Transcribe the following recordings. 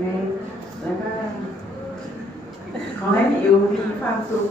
แรงแล้วก็ขอให้พี่อิ๋วมีความสุข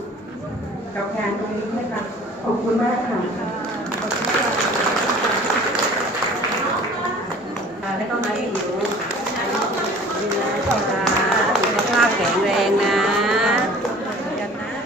กับงานตรงนี้นะคะขอบคุณมากค่ะแล้วก็ให้อยู่ดูแลสุขภาพแข็งแรงนะ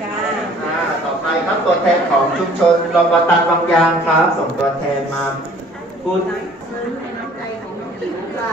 จ้าอ่าต่อไปครับตัวแทนของชุมชนรอบตันบางยางครับ ส่งตัวแทนมาพูดซึ้งในน้ำใจของน้องติ๋วค่ะ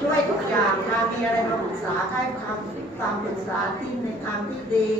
ช่วยทุกอย่างค่ะมีอะไรมาปรึกษาให้คำความปรึกษาที่ในทางที่ดี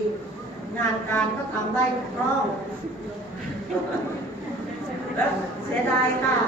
งานการก็ทำได้ถูกต้องแล้วเสียดายค่ะ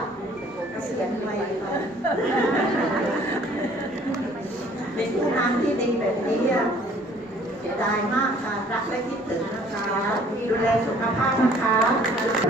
เกษียณไปค่ะเป็นผู้นำที่ดีแบบนี้อะเสียดายมากค่ะ รักและคิดถึงนะคะ ดูแลสุขภาพนะคะ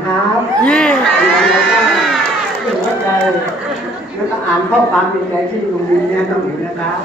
ครับเย้หัวใจ แล้วก็อ่านข้อความในใจที่ลุงดินเนี่ยต้องอยู่นะครับ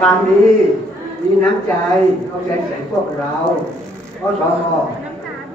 ความดีมีน้ำใจเอาใจใส่พวกเราเพราะสอ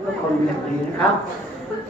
ทุกคนมีดีนะครับ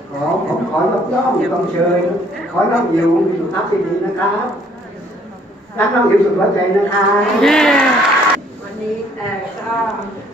ขอผมขอยกย่องต้องเชิญ ขอน้องอิ๋วมีสุขภาพที่ดีนะครับรักน้องอิ๋วสุดหัวใจนะครับวันนี้เอ่อก็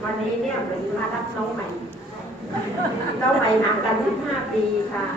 วันนี้เนี่ยเหมือนมารับน้องใหม่น้องใหม่ห่างกัน15ปีค่ะ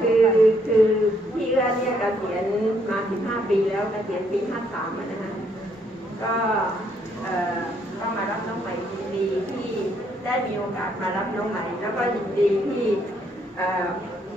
คือคือ เอื้อเนี่ยเกษียณมา15ปีแล้วเกษียณปี53นะฮะก็เอ่อก็มารับน้องใหม่ยินดีที่ได้มีโอกาสมารับน้องใหม่ แล้วก็ยินดีที่เอ่อ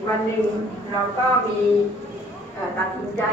วันหนึ่งเราก็มีตัดสินใจ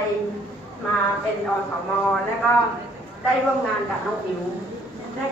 มาเป็นอสมแล้วก็ได้ร่วมงานกับน้องอิ๋ว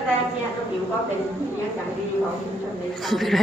แรกๆเนี่ยน้องอิ๋วก็เป็นพี่เลี้ยงอย่างดีของชุมชนในครั้งนั้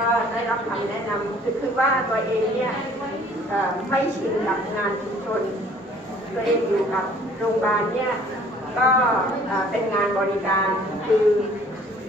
ก็ได้รับคำแนะนำคือคือว่าตัวเองเนี่ยไม่ชินกับงานชุมชนตัวเองอยู่กับโรงพยาบาลเนี่ยก็เป็นงานบริการคือ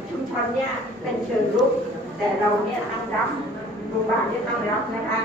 ชุมชนเนี่ยเป็นเชิงรุก แต่เราเนี่ยตั้งรับโรงพยาบาลเนี่ยตั้งรับนะคะ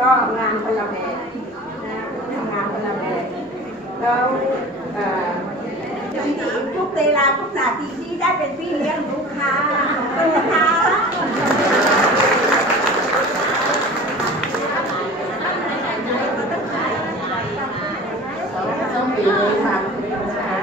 ก็งานคนละแบบนะทำงานคนละแบบแล้วเอ่อทุกเวลาทุกนาทีที่ได้เป็นพี่เลี้ยงลูกค้าขอบคุณนะคะ ต้องปีนี้ค่ะนะคะ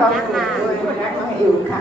และครอบครัวด้วยรักน้องอิ๋วค่ะ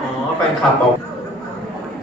อ๋อแฟนคลับบอก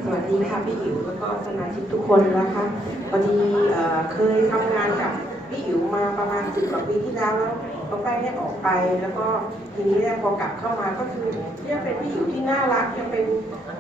สวัสดีค่ะพี่อิ๋วแล้วก็สมาชิกทุกคนนะคะพอดีเอ่อเคยทำงานกับพี่อิ๋วมาประมาณสิบกว่าปีที่แล้วแล้วตรงใกล้ได้ออกไป แล้วก็ทีนี้เนี่ยพอกลับเข้ามาก็คือยังเป็นพี่อิ๋วที่น่ารักยังเป็น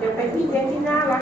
ยังเป็นพี่เลี้ยงที่น่ารัก